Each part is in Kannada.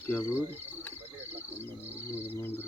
ಕುತ್ಕೆ ಅದು ಹನ್ನೊಂದು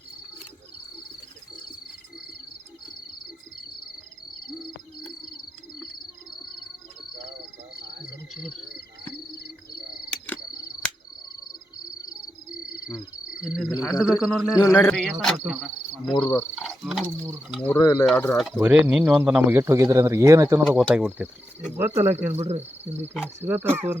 ಬರೀ ನಿನ್ನ ಒಂದು ನಮಗೆ ಎಷ್ಟು ಹೋಗಿದ್ರೆ ಅಂದ್ರೆ ಏನೈತೆ ಅನ್ನೋದು ಗೊತ್ತಾಗಿ ಬಿಡ್ತೈತಿ ಗೊತ್ತಲ್ಲ ಕೇಳ್ಬಿಡ್ರಿ ಹಿಂದಕ್ಕೆ ಸಿಗತ್ತ ತೋರ್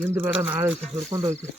ಹಿಂದ್ ಬೇಡ, ನಾಳೆ ಹಿಡ್ಕೊಂಡು ಹೋಗ್ತೀವಿ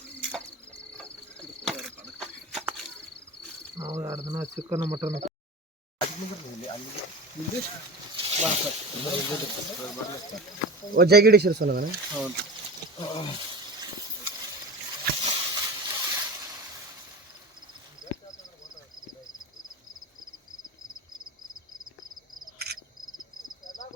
ನಾವು ಎರಡು ದಿನ ಚಿಕನ್, ಮಟನ್. ಒಜ್ಜಾಗಿ ಹಿಡಿಸಿರಿ ಸಲ ಅದನ್ನ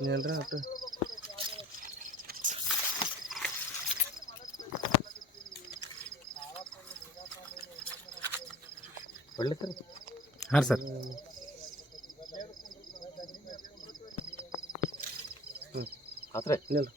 ಹೇಳ್ರಿ ಒಟ್ಟು ಹಾಂ ಸರ್. ಆತ್ರೆ ನಿಲ್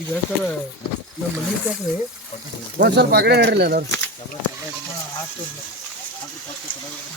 ಈಗ ಸರ್ ನಮ್ಮ ಮನೆ ಕಾಕ್ರಿ ಒಂದು ಸ್ವಲ್ಪ ಅಗಡೆ ಹೇಳ್ರಿ ಎಲ್ಲರೂ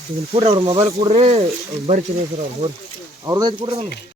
ಇದನ್ನ ಕೊಡ್ರಿ ಅವ್ರ ಮೊಬೈಲ್ ಕೊಡ್ರಿ. ಬರ್ತೀನಿ ಸರ್ ಅವ್ರು ಹೋರಿ. ಅವ್ರದ್ದು ಐತೆ ಕೊಡ್ರಿ ನಾನು